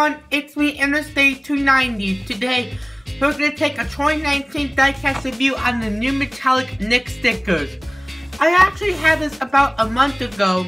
everyone, it's me Interstate 290. Today, we're going to take a 2019 diecast review on the new metallic Nick stickers. I actually had this about a month ago.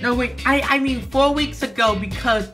No wait, I, I mean four weeks ago because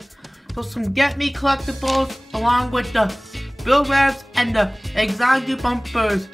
there's some Get Me collectibles along with the Bill Revs and the Exotic bumpers.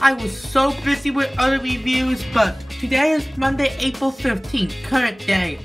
I was so busy with other reviews, but today is Monday, April 15th, current day.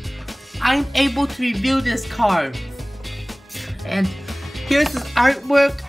I'm able to review this card. And here's his artwork.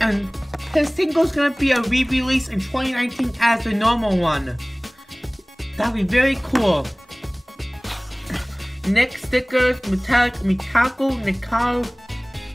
And his single's gonna be a re-release in 2019 as the normal one. That'd be very cool. Nick stickers, metallic, metallico, nickel,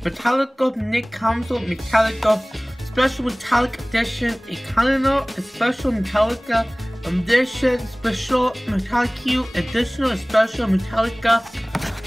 metallico, Nick console, metallico, special metallic edition, economo, a special metallica, edition, special metallic additional special metallica,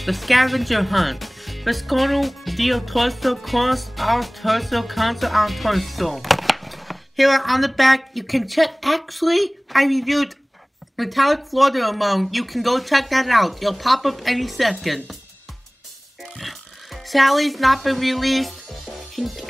the scavenger hunt. Viscono Dio Torso Cross Our Torso Console Our Torso. Here on the back, you can check, actually, I reviewed Metallic Florida Among. You can go check that out. It'll pop up any second. Sally's not been released.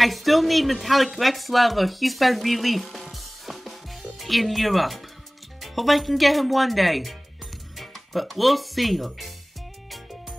I still need Metallic Rex Revler. He's been released in Europe. Hope I can get him one day. But we'll see.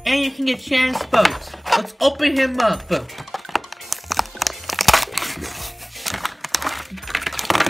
And you can get Shannon Spokes. Let's open him up.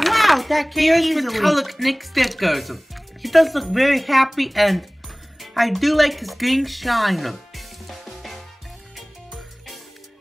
Wow, that came Here's with metallic Nick stickers. He does look very happy and I do like his green shine.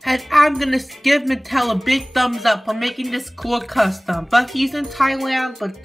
And I'm gonna give Mattel a big thumbs up for making this cool custom. But he's in Thailand, but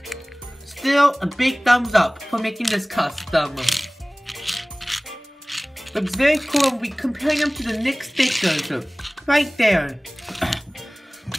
still a big thumbs up for making this custom. Looks very cool. We comparing them to the Nick stickers. Right there.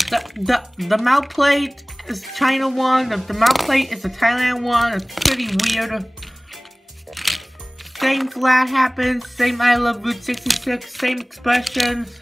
The, the, the mouth plate is China one. The, the mouth plate is a Thailand one. It's pretty weird. Same flat happens. Same I love Route 66. Same expressions.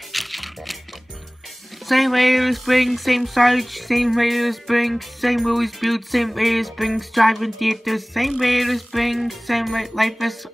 Same Radiator Springs, same Sarge, same Radiator Springs, same movies built, same Radiator Springs, driving theaters, same Radiator Springs, same life is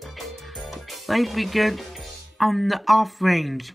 life begin on the off range.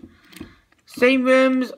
Same rooms,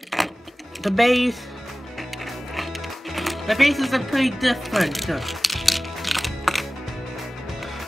the base. The bases are pretty different.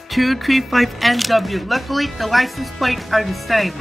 235 NW. Luckily, the license plates are the same.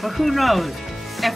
But who knows? If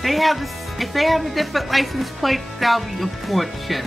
they have if they have a different license plate, that'll be unfortunate.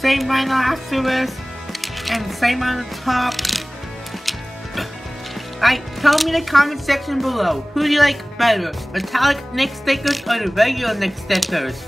Same rhinoceros and same on the top. Alright, tell me in the comment section below, who do you like better, metallic Nick stickers or the regular Nick stickers?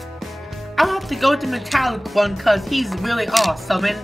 I'll have to go with the metallic one because he's really awesome and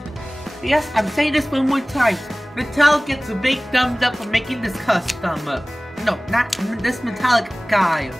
yes, I'm saying this one more time. Metallic gets a big thumbs up for making this custom. No, not this metallic guy.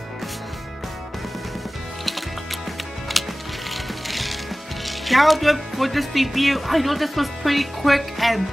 That'll do it for this review. I know this was pretty quick and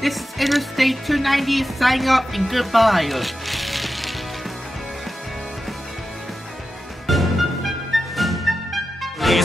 this is Interstate 290 signing up and goodbye.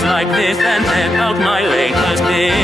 Like this and out my latest.